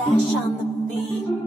Sash on the beat.